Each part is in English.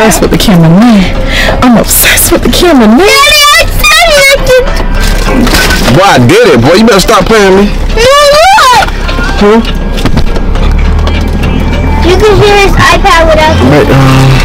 obsessed with the cameraman. I'm obsessed with the cameraman. Boy, I did it, boy. You better stop playing me. Huh? You can hear his iPad without the But, um.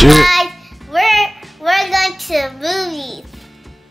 Guys, we're we're going to the movies,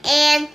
and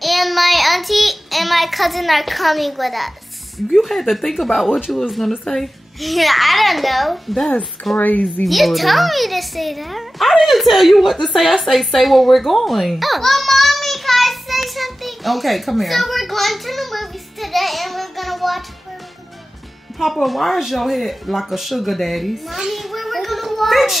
and my auntie and my cousin are coming with us. You had to think about what you was gonna say. Yeah, I don't know. That's crazy. You Buddha. told me to say that. I didn't tell you what to say. I say say where we're going. Oh. Well, mommy, can I say something? Okay, come here. So we're going to the movies today, and we're gonna watch. Where we're gonna watch. Papa, why is your head like a sugar daddy's? Mommy, where we're gonna watch. Fix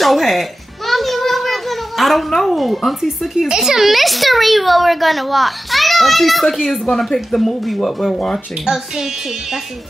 your hat. Mommy, where we're gonna watch. I don't know. Auntie Suki is. It's a mystery what we're gonna watch. I know. Auntie Suki is gonna pick the movie what we're watching. Oh, 2. That's Sing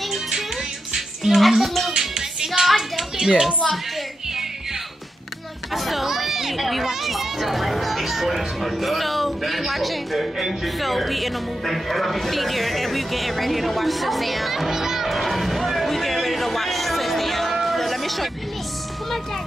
gonna watch Sing 2 at the movies. No, I don't. We Yes. will walk there. So we, we watching. So we watching. So we in a movie theater and we getting ready to watch Shazam. We getting ready to watch Shazam. So let me show you.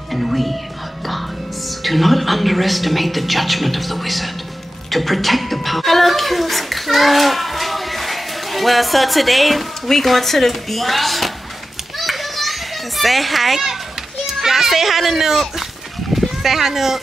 And we are gods. Do not underestimate the judgment of the wizard. To protect the power. Hello, Cubes Club. Well, so today we going to the beach. Say hi. Y'all say hi to Nook. Say hi, Nook.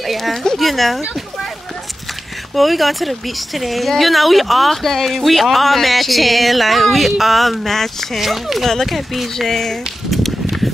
Yeah, you know. Well, we going to the beach today. you know, we all we, all matching. Like we all matching. Look, look at BJ.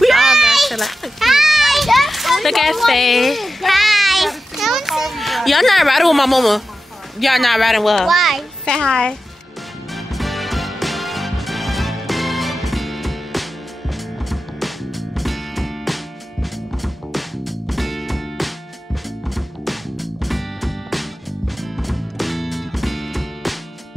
We all matching. Like, Hi. look at Faye. Hi. Y'all not riding with my mama. Y'all not riding well. Why? Say hi.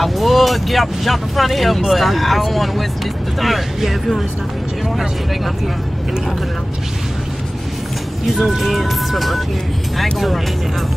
I would jump, jump in front of him, but I don't want to waste this the turn. Yeah, if you want to stop it, You don't have to. They gonna here, and you can cut it off. You zoom in from up here. I ain't gonna run in and out.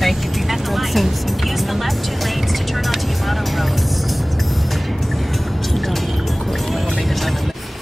Thank you, people. At the light, use the left two lanes to turn onto Yamato Road.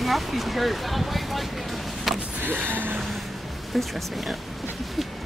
My feet hurt. They stress me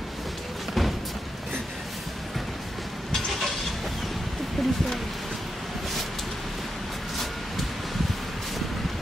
out.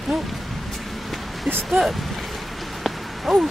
Oh, it's stuck. Oh.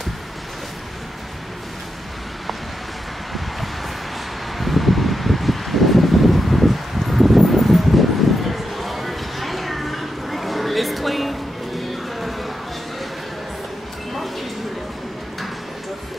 It's clean.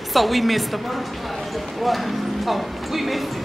So we missed the What? Oh, we missed it.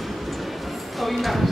So you got,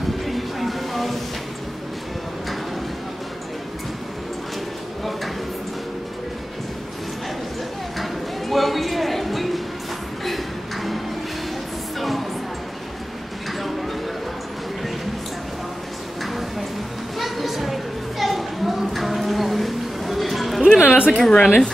that's like you're running.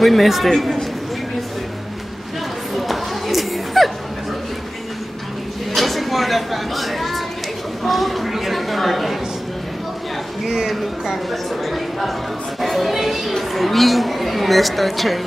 We missed it. What's your going that fast? Yeah, new cars. We missed our train.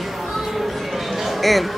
And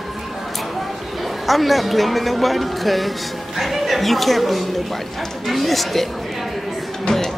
I'm not blaming nobody because you can't blame nobody. We missed it. But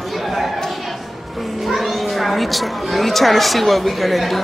mm, we try, we trying to see what we're gonna do.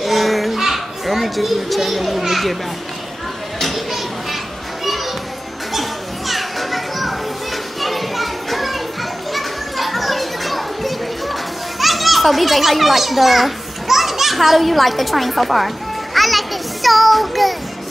And I'm just gonna tell you when we get back. So BJ, how you like the? How do you like the train so far?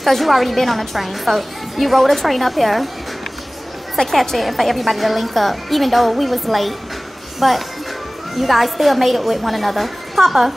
Good. Cause you already been on a train, so you rode a train up here to catch it and for everybody to link up, even though we was late. But you guys still made it with one another. Papa,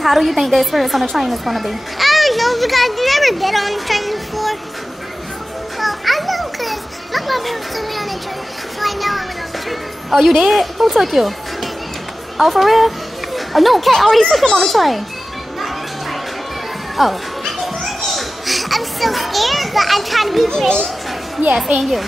how do you think the experience on the train is gonna be? I don't know because I've never been on a train before. Well, I know because my mother took me on a train, so I know I went on the train. Oh, you did? Who took you? Oh, for real? Oh, no, Kate already took him on the train. Oh, I'm so scared, but I'm trying to be brave. yes, and you.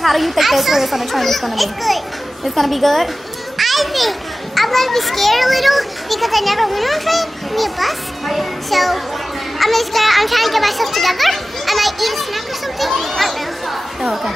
How do you think this experience on the train is gonna be? It's good. It's gonna be good? I think I'm gonna be scared a little because I never went on a train, me a bus. So I'm just gonna, I'm trying to get myself together. And I might eat a snack or something. I don't know. Oh, okay.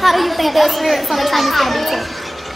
How do you think this experience on the train is gonna be too?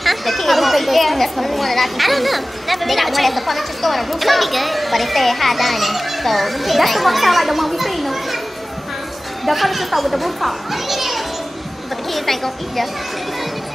Huh? The kids How do you think the experience is gonna be? I don't know. Never They been got on a one train. at the furniture store and a roof It might be good. but it said high dining. So the That's the one going. sound like the one we seen. though. The furniture store with the rooftop. But the kids ain't gonna eat there.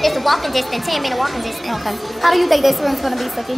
It's a walking distance, 10 minute walking distance. Okay. How do you think the experience is gonna be, Suki?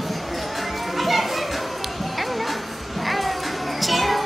I don't know. Um, chill.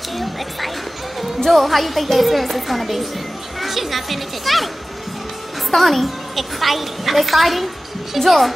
Chill, excited. Joel, how do you think the experience is gonna be? She's not paying attention. Stunning. Excited. Exciting? Joel,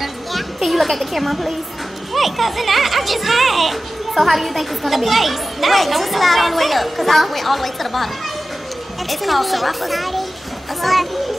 can you look at the camera, please? Wait, cousin, I, I just had So how do you think it's gonna the be? place. Wait, don't slide all the way up, because I went all the way to the bottom. It's called Sarafa.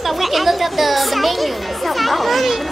So we can look up the, the menu. So, oh. and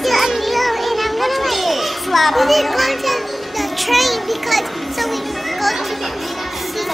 I'm gonna like Slide we on didn't it. go to the train because so we can go to the.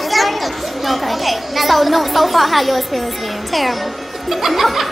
Okay. Okay, So no, so far how your experience been? Terrible.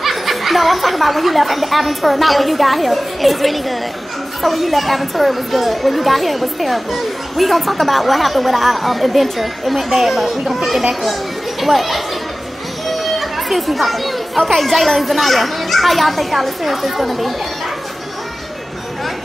No, no, I'm talking about when you left the Aventura, not when you got here. It was really good. So when you left Aventura, it was good. When you got here, it was terrible. We gonna talk about what happened with our um, adventure. It went bad, but we gonna pick it back up. What? Excuse me, Papa. Okay, Jayla and Zanaya, how y'all think y'all experience is gonna be? I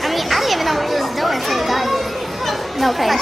mean, I didn't even know what we was doing until we got here. Okay.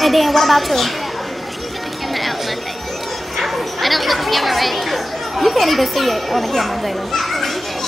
And then what about you? Camera out Monday. I don't look camera ready. You can't even see it on the camera, Jayla.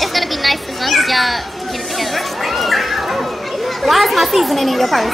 It's gonna be nice as long as y'all get it together. Why is my seasoning in your purse?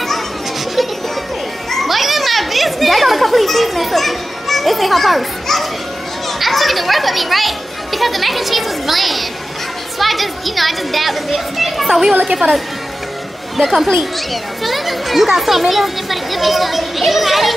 Why you in my business? They got a complete seasoning cookie. It's in her purse. I took it to work with me, right? Because the mac and cheese was bland. So I just, you know, I just dabbed with it. So we were looking for the the complete. So You got some in there? seasoning for the dipping stuff. Everybody,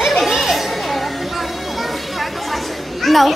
No.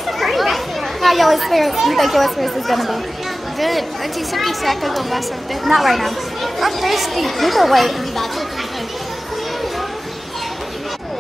How your experience? You think your experience is gonna be? Good. Auntie Suki said I could go buy something. Not right now. I'm thirsty. You can wait.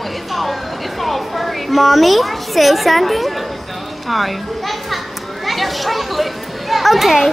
It's all, it's all furry. Mommy, say something. Hi. Okay,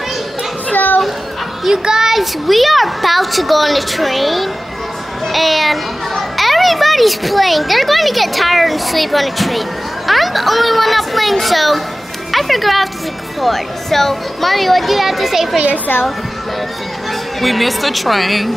so you guys, we are about to go on the train, and everybody's playing. They're going to get tired and sleep on the train. I'm the only one not playing, so I I to record. So, mommy, what do you have to say for yourself? We missed a train.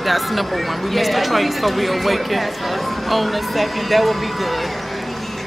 That's number one. We missed a train, so we awaken on the second. That would be good.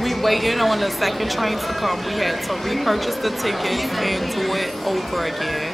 We waiting on the second train to come. We had to repurchase the ticket and do it over again.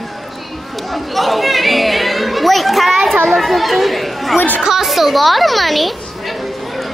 Wait, can I tell them something? Which costs a lot of money.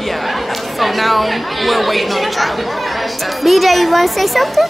yeah, so now we're waiting on the train. That's BJ, you want to say something?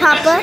Papa?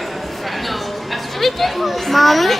Mommy?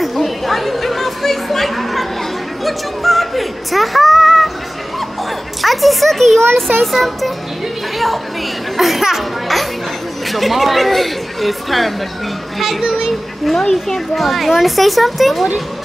Why you in my face like What you popping? Taha! Auntie Suki, you want to say something? Help me. Tomorrow it's time to be big. No, you can't vlog. You want to say something?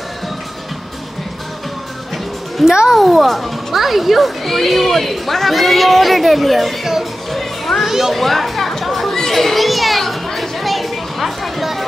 No! Why are you? What do you want? What I'm happened? older than you. Yo, what?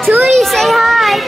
Tootie, say hi.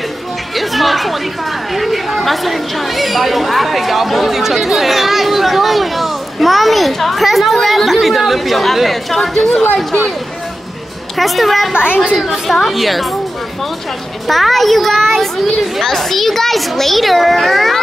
It's 125. My son trying to buy your iPad. Y'all both each other's head. Mommy, press the red You need to lip your lip. Do it like this. Press the red button to stop. Yes. Bye, you guys. I'll see you guys later.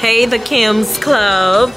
Hey, the Kems Club.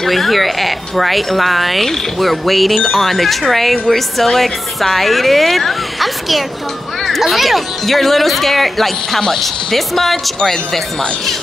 We're here at Brightline. We're waiting on the train. We're so excited. I'm scared though. A Okay, little. you're a little scared. Like how much? This much or this much?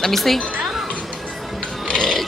Let me see.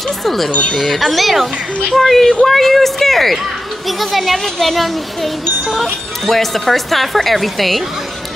Just a little bit. A little. Why are you, why are you scared? Because I've never been on the train before. Where it's the first time for everything.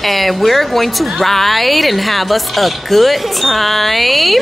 And we're going to ride and have us a good time.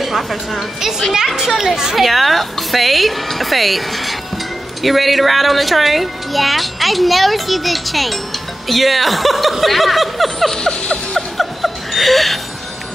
It's next on the train. Yeah, Faith, Faith. You ready to ride on the train? Yeah. I've never seen the train. Yeah.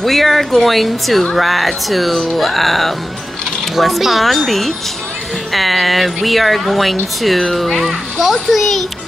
we are going to ride to um, West Palm Beach. And we are going to Go to eat.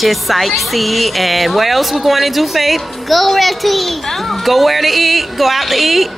Just sightsee. And what else we're going to do, Faith? Go where to eat. Go where to eat? Go out to eat?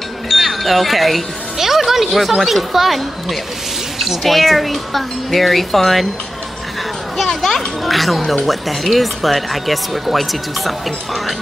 Okay. We're going to do We're something to- fun. Yeah. We're to- Very fun. very fun. Yeah, that. I don't know what that is, but I guess we're going to do something fun.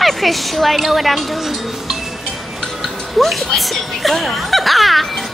I'm pretty sure I know what I'm doing. Ah!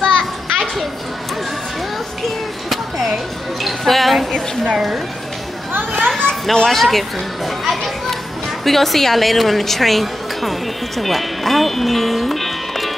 But I can. I'm still scared. Okay. Well, It's nerve. Mommy, I'm not no, I should get some. I just We gonna see y'all later when the train come. It's a what? Out me.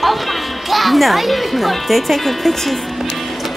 Oh my god. No, Why you no, they taking pictures.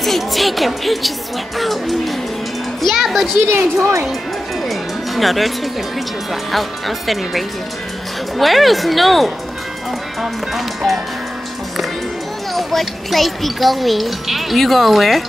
They taking pictures without me. Yeah, but you didn't join. No, they're taking pictures without. I'm standing right here. Where is Snoop? I'm, I'm off. I don't know what place we going. You going where?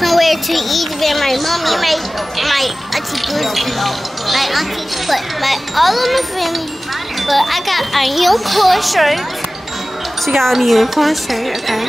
Somewhere to eat with my mommy, my my auntie Bruce, my auntie, but my all of my family. But I got a unicorn shirt She got a unicorn shirt. Okay.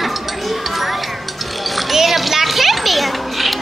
and a black headband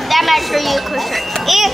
that matches her unicorn shirt. And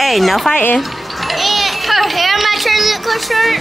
Hey, no fighting. and her hair matches her unicorn shirt.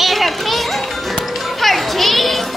And her pants, her jeans,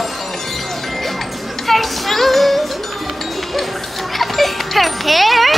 her shoes, her hair.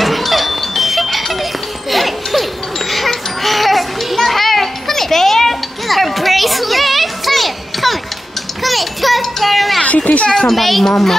her, her bear, her bracelet. Come here, come here, come here, turn, turn around. She thinks she's Her somebody's mama.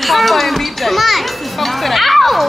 Come Her, on. Ow!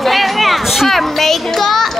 Her makeup,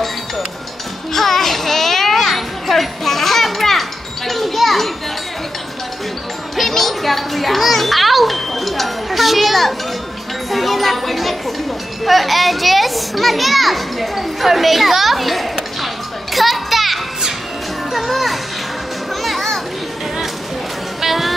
her hair, her go. Hit me. Come on. Ow! Her shoes. Her edges. Come on, get up. Her makeup. Cut that. Come on. Come on up.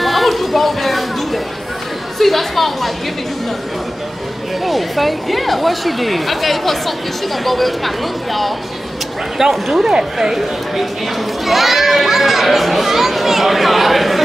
Why would you go there and do that? See, that's why I'm like giving you nothing. Oh, Faith? Yeah. What she did? I gave her something. She gonna go with my look, y'all. Don't do that, Faith. I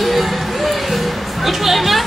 Which one am I?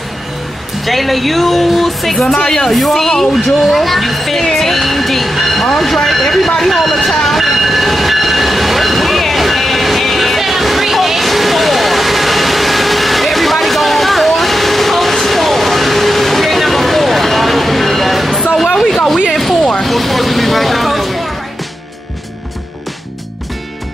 Jayla, you 16 Zanaya, you a C. whole jewel. You 15 D. All right, everybody hold a child.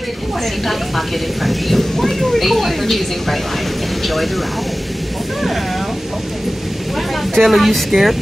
Sit back bucket in front of you. Thank you for choosing Brightline and enjoy the ride. Jella, you scared?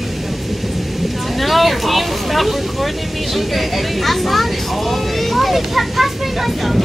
No, can you stop recording me? Okay. I'm not. Mommy, pass me my phone.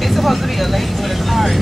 It's supposed to be a lady with a card.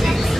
I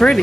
This is pretty.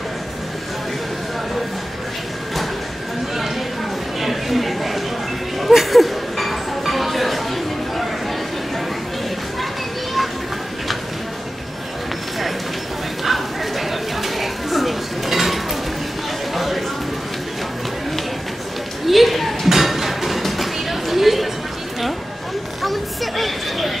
I want to sit right here.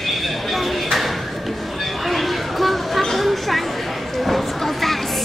Come on, hop on the front. Let's go fast.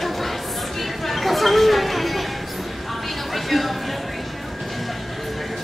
Go fast. Because I'm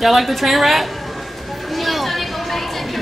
Y'all like the train ride? No.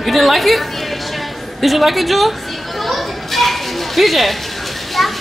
You didn't like it? Did you like it, Jewel? PJ, Yeah.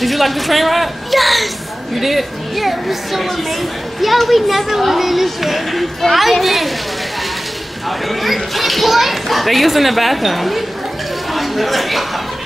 did you like the train ride? Yes. You did? Yeah, it was so amazing. Yeah, we never went in the train before. I did. What? They using the bathroom.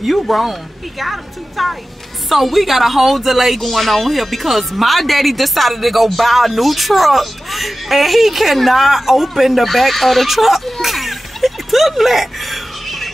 You wrong. He got him too tight. So we got a whole delay going on here because my daddy decided to go buy a new truck and he cannot open the back of the truck. the leg,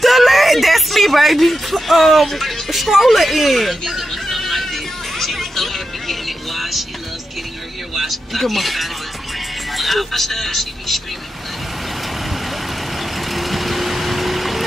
the leg, that's me, baby. Um, stroller in. She so happy getting it washed. She loves getting her hair washed. Come on. When I was there, she be screaming.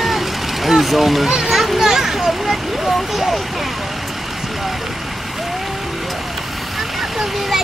How you zooming? I'm not sure what to go for. I'm not gonna be like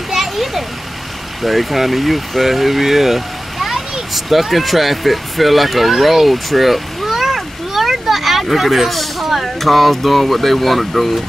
that either. They kind of you fair. Here we are. Daddy, Stuck in traffic. Feel like a road trip. blur, blur Look at this. Cars doing what they want to do.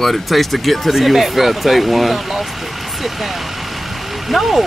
What it takes to get to the youth fair, take one. done lost it. Sit down. No.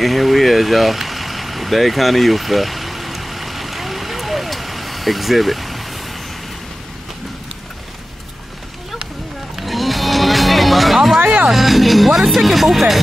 And here we is, y'all. The Dade County Youth Fair. Exhibit. All right here. What is ticket booth at?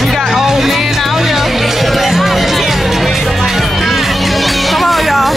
We got old men out here. Come on, y'all.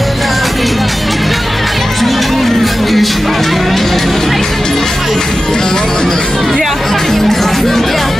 Yeah.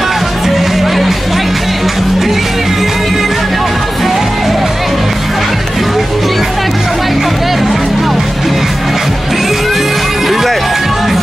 BJ.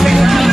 Hit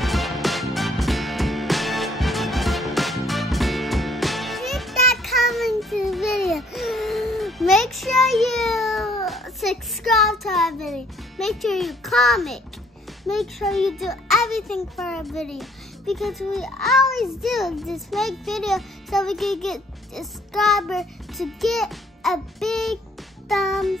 We always do just make video so we can get subscriber to get a big thumbs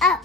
up.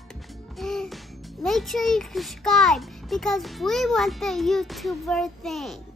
Make sure you subscribe because we want the YouTuber thing.